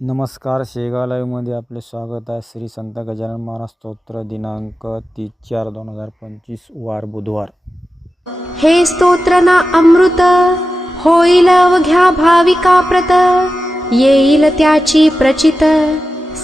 नमस्कार शेगाव लाईव्हमध्ये आपले स्वागत आहे. श्री संत गजानन महाराज स्तोत्र दिनांक तीस चार दोन हजार पंचवीस वार बुधवार. हे स्तोत्र ना अमृत होईल अवघ्या भाविका प्रत येईल त्याची प्रचित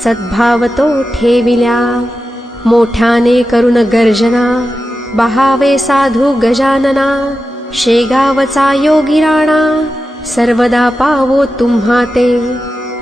सद्भाव तो ठेविल्या. मोठ्याने करुण गर्जना बहावे साधू गजानना शेगावचा योगी राणा सर्वदा पावो तुम्हा ते.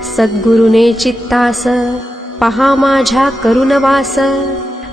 सद्गुरुने चित्तास पहा माझ्या करुणवास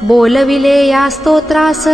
बोलविले या स्तोत्रास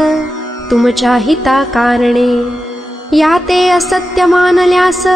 तुमच्या हिता कारणे या ते असत्य मानल्यास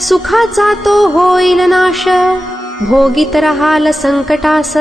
सुखाचा तो होईल नाश. भोगित रहाल संकटास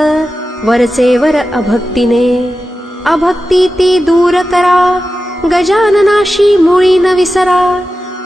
वरचे वर अभक्तीने. अभक्ती ती दूर करा गजाननाशी मुळी न विसरा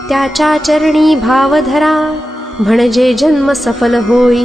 त्याच्या चरणी भाव धरा. म्हणजे जन्म सफल होई.